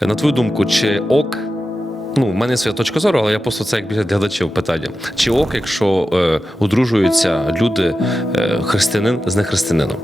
На твою думку, чи ок? Ну, в мене своя точка зору, але я просто це як біля глядачів питання. Чи ок, якщо е, одружуються люди, е, християнин з нехристиянином?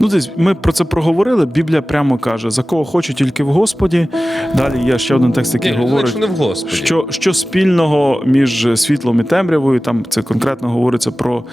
Ну, десь ми про це проговорили. Біблія прямо каже: за кого хочу, тільки в Господі. Далі є ще один текст, який Ні, говорить. не в Господі. Що, що спільного між світлом і темрявою, там це конкретно говориться про,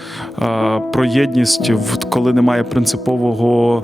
про єдність, коли немає принципового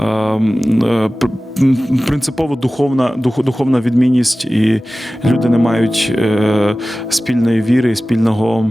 е, принципово духовна, дух, духовна відмінність, і люди не мають е, спільної віри, спільного.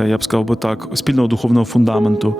Е, Я б сказав би так, спільного духовного фундаменту.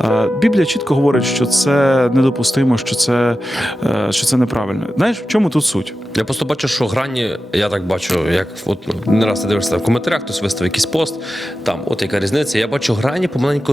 Е, Біблія чітко говорить, що це недопустимо, що це, е, що це неправильно. Знаєш, в чому тут суть? Я просто бачу, що грані, я так бачу, як от ну, не раз ти дивишся в коментарях, хтось виставив якийсь пост, там, от яка різниця. Я бачу грані помаленьку,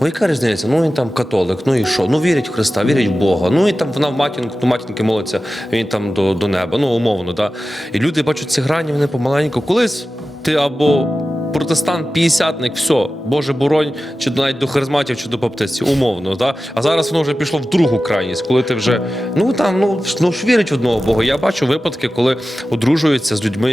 о, яка різниця? Ну він там католик, ну і що? Ну вірить в Христа, вірить в Бога. Ну і там вона в матінку, ну матінки молиться, він там до, до неба, ну умовно, да. І люди бачать ці грані, вони помаленьку. Колись ти або. Протестант, п'ятдесятник, все, Боже боронь, чи навіть до харизматів, чи до баптистів, умовно. Да? А зараз воно вже пішло в другу крайність, коли ти вже ну там ну, ну ж вірить одного Бога. Я бачу випадки, коли одружуються з людьми,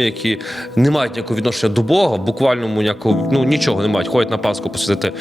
які не мають ніякого відношення до Бога, буквальному ніякого, ну нічого не мають, ходять на Пасху посвятити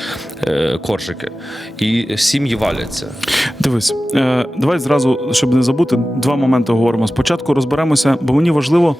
е, коржики. І сім'ї валяться. Дивись, е, давай зразу, щоб не забути, два моменти говоримо. Спочатку розберемося, бо мені важливо,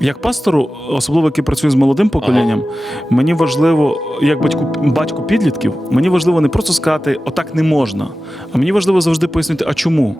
як пастору, особливо який працює з молодим поколінням, мені важливо, як батьку, батьку підлітків, мені важливо не просто сказати, отак не можна, а мені важливо завжди пояснити, а чому.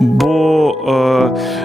Бо,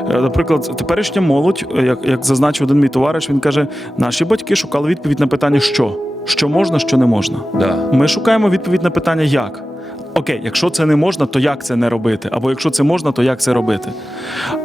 е, е, наприклад, теперішня молодь, е, як, як зазначив один мій товариш, він каже: наші батьки шукали відповідь на питання, що? Що можна, що не можна. Да. Ми шукаємо відповідь на питання як. Окей, якщо це не можна, то як це не робити? Або якщо це можна, то як це робити?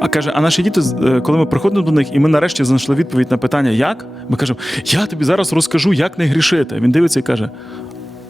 А каже, а наші діти, е, коли ми приходимо до них, і ми нарешті знайшли відповідь на питання як, ми кажемо, я тобі зараз розкажу, як не грішити. Він дивиться і каже: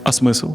а смисл?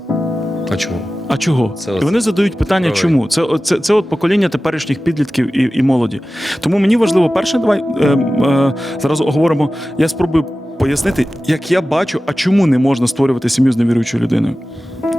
А чому? А чого? Це і вони задають питання, Правильно. чому? Це, це, це от покоління теперішніх підлітків і, і молоді. Тому мені важливо, перше, давай е, е, зараз оговоримо. Я спробую пояснити, як я бачу, а чому не можна створювати сім'ю з невіруючою людиною.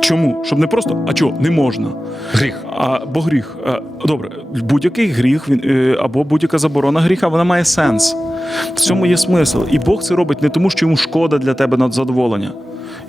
Чому? Щоб не просто, а чого, не можна. Гріх. А, бо гріх. Добре, будь-який гріх він, е, або будь-яка заборона гріха, вона має сенс. В цьому є смисл. І Бог це робить не тому, що йому шкода для тебе на задоволення.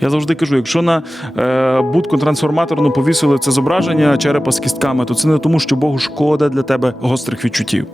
Я завжди кажу, якщо на е, будку трансформаторну повісили це зображення черепа з кістками, то це не тому, що Богу шкода для тебе гострих відчуттів.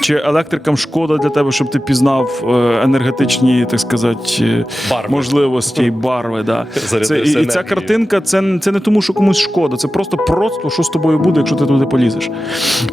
Чи електрикам шкода для тебе, щоб ти пізнав е, енергетичні, так сказати, е, Барви. можливості барви. Да. Це, і, і ця картинка це, це не тому, що комусь шкода, це просто просто, що з тобою буде, якщо ти туди полізеш.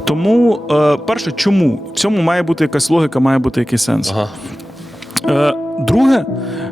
Тому, е, перше, чому? В цьому має бути якась логіка, має бути якийсь сенс. Ага. Е, друге,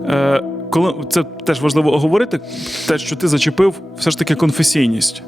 е, коли це теж важливо оговорити, те, що ти зачепив, все ж таки конфесійність.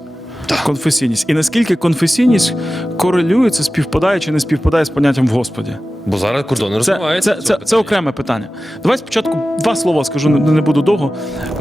Конфесійність. І наскільки конфесійність корелюється, співпадає чи не співпадає з поняттям в Господі. Бо зараз кордони Це, розвиваються. це, це, це окреме питання. Давай спочатку два слова скажу, не, не буду довго.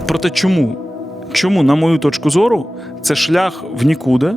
Про те, чому. Чому, на мою точку зору, це шлях в нікуди.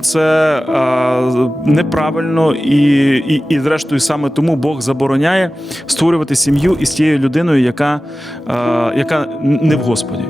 Це е, неправильно і, і, і, зрештою, саме тому Бог забороняє створювати сім'ю із тією людиною, яка, е, яка не в Господі.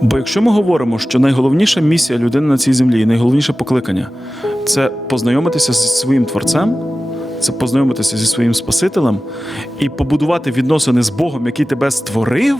Бо якщо ми говоримо, що найголовніша місія людини на цій землі, і найголовніше покликання це познайомитися зі своїм творцем, це познайомитися зі своїм Спасителем і побудувати відносини з Богом, який тебе створив,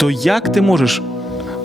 то як ти можеш,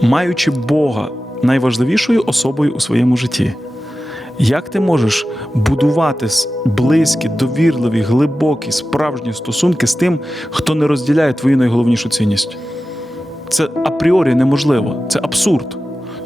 маючи Бога найважливішою особою у своєму житті? Як ти можеш будувати близькі, довірливі, глибокі, справжні стосунки з тим, хто не розділяє твою найголовнішу цінність? Це апріорі неможливо, це абсурд,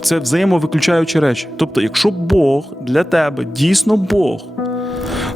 це взаємовиключаючі речі. Тобто, якщо Бог для тебе дійсно Бог,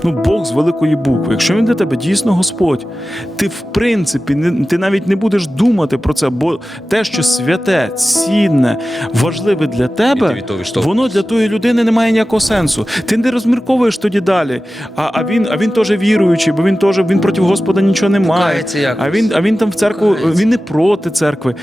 ну Бог з великої букви, якщо він для тебе дійсно Господь, ти в принципі не, ти навіть не будеш думати про це, бо те, що святе, цінне, важливе для тебе, воно для тої людини не має ніякого сенсу. Ти не розмірковуєш тоді далі. А, а він, а він теж віруючий, бо він теж він проти Господа нічого не має. А він, а він там в церкву, він не проти церкви.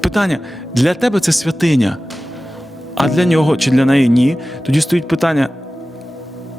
Питання: для тебе це святиня, а для нього чи для неї ні. Тоді стоїть питання: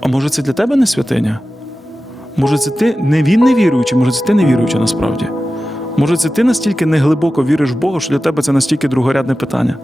а може це для тебе не святиня? Може, це ти не він не віруючий, може, це ти не віруюча насправді. Може, це ти настільки неглибоко віриш в Бога, що для тебе це настільки другорядне питання.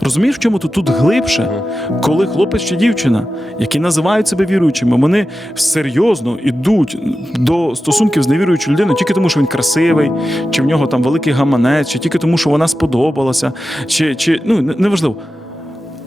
Розумієш, в чому тут, тут глибше, коли хлопець чи дівчина, які називають себе віруючими, вони серйозно йдуть до стосунків з невіруючою людиною тільки тому, що він красивий, чи в нього там великий гаманець, чи тільки тому, що вона сподобалася, чи, чи ну неважливо.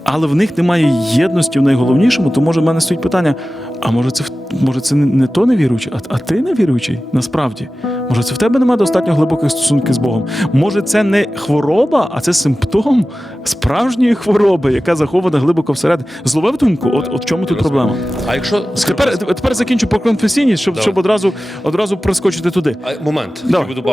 Але в них немає єдності в найголовнішому, то може в мене стоїть питання: а може це в- може це не- то невіруючий, а, а ти невіруючий насправді? Може, це в тебе немає достатньо глибоких стосунків з Богом? Може, це не хвороба, а це симптом справжньої хвороби, яка захована глибоко всередині. Зловив думку, от, от чому тут проблема? А якщо Тепер, тепер закінчу про конфесійність, щоб, Давай. щоб одразу, одразу прискочити туди. А, момент, Давай, хотів би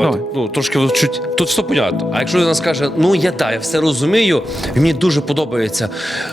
давай. Ну, трошки чуть. Тут все понятно. А якщо людина скаже, ну я да, я все розумію, і мені дуже подобається.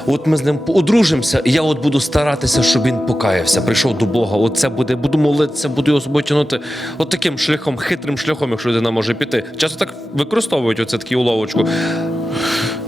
От ми з ним одружимося, і я от буду старатися, щоб він покаявся, прийшов до Бога. От це буде, буду молитися, буду його собою тягнути. От таким шляхом, хитрим шляхом, якщо людина може піти. Часто так використовують оце таку уловочку.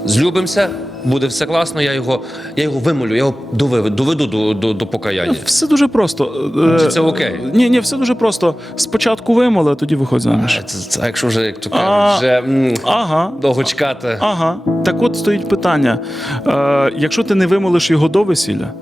Злюбимося, буде все класно, я його, я його вимолю, я його доведу, доведу до, до, до покаяння. Все дуже просто. Е, Чи це окей? Ні, ні, все дуже просто. Спочатку вимоли, а тоді виходь заміж. А, це, це, якщо вже, як то кажуть, вже Ага. довго чекати. Ага, так от стоїть питання. Е, якщо ти не вимолиш його до весілля,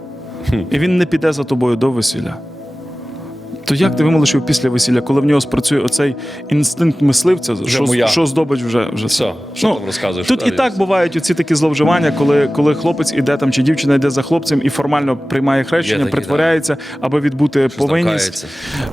і він не піде за тобою до весілля, то як ти вимолиш його після весілля, коли в нього спрацює оцей інстинкт мисливця, що, моя. що здобич вже, вже Все, що там розказуєш Тут і так бувають оці такі зловживання, коли, коли хлопець іде там, чи дівчина йде за хлопцем і формально приймає хрещення, такі, притворяється, аби відбути Щось повинність.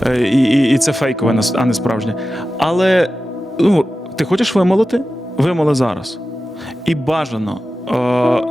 Е, І, і, і це фейкове, а не- справжнє. Але ну, ти хочеш вимолити? Вимоли зараз. І бажано,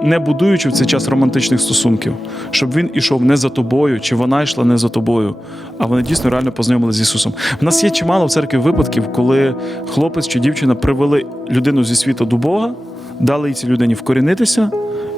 не будуючи в цей час романтичних стосунків, щоб він ішов не за тобою, чи вона йшла не за тобою, а вони дійсно реально познайомилися з Ісусом. В нас є чимало в церкві випадків, коли хлопець чи дівчина привели людину зі світу до Бога, дали цій людині вкорінитися,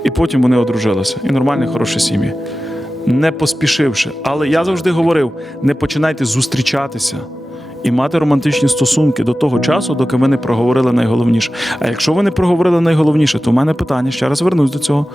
і потім вони одружилися. І нормальні, хороші сім'ї. Не поспішивши. Але я завжди говорив: не починайте зустрічатися і мати романтичні стосунки до того часу, доки ви не проговорили найголовніше. А якщо ви не проговорили найголовніше, то в мене питання, ще раз вернусь до цього.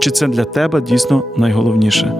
Чи це для тебе дійсно найголовніше?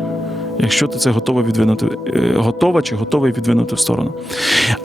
Якщо ти це готовий відвинути, е, готова чи готовий відвинути в сторону.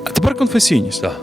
А тепер конфесійність. Так.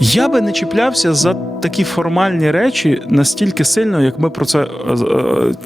Я би не чіплявся за такі формальні речі настільки сильно, як ми про це е,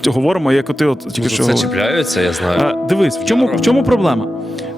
е, говоримо, як ти от тільки що Це говорив. чіпляються, я знаю. А, дивись, в чому, в чому проблема?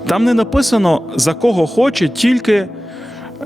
Там не написано за кого хоче, тільки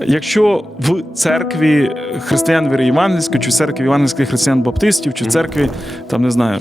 якщо в церкві християн віри євангельської, чи в церкві євангельських християн-баптистів, чи в церкві, там не знаю,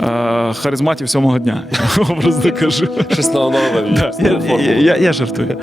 е, харизматів сьомого дня, я образно кажу. Щось на Я, я, я, я жартую.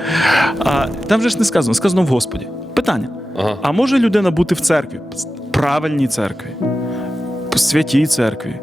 А, там же ж не сказано, сказано в Господі. Питання. Ага. А може людина бути в церкві, правильній церкві, святій церкві?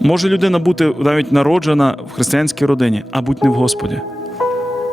Може людина бути навіть народжена в християнській родині, а будь не в Господі?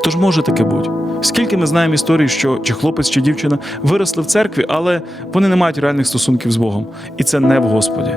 Тож може таке бути. Скільки ми знаємо історій, що чи хлопець, чи дівчина виросли в церкві, але вони не мають реальних стосунків з Богом. І це не в Господі.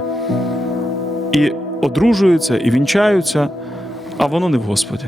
І одружуються, і вінчаються, а воно не в Господі.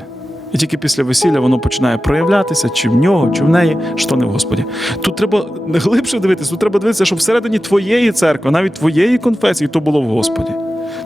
І тільки після весілля воно починає проявлятися, чи в нього, чи в неї, що не в Господі. Тут треба глибше дивитися, тут треба дивитися, щоб всередині твоєї церкви, навіть твоєї конфесії, то було в Господі.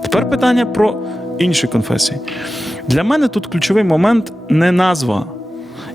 Тепер питання про інші конфесії. Для мене тут ключовий момент не назва.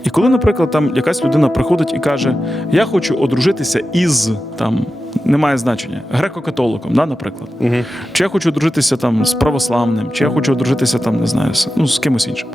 І коли, наприклад, там якась людина приходить і каже: Я хочу одружитися із там. Немає значення греко-католиком, да, наприклад. Угу. Чи я хочу одружитися там з православним, чи я хочу одружитися там, не знаю, ну, з кимось іншим.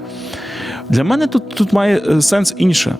Для мене тут, тут має е, сенс інше.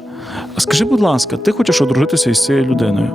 Скажи, будь ласка, ти хочеш одружитися із цією людиною?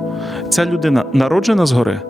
Ця людина народжена згори,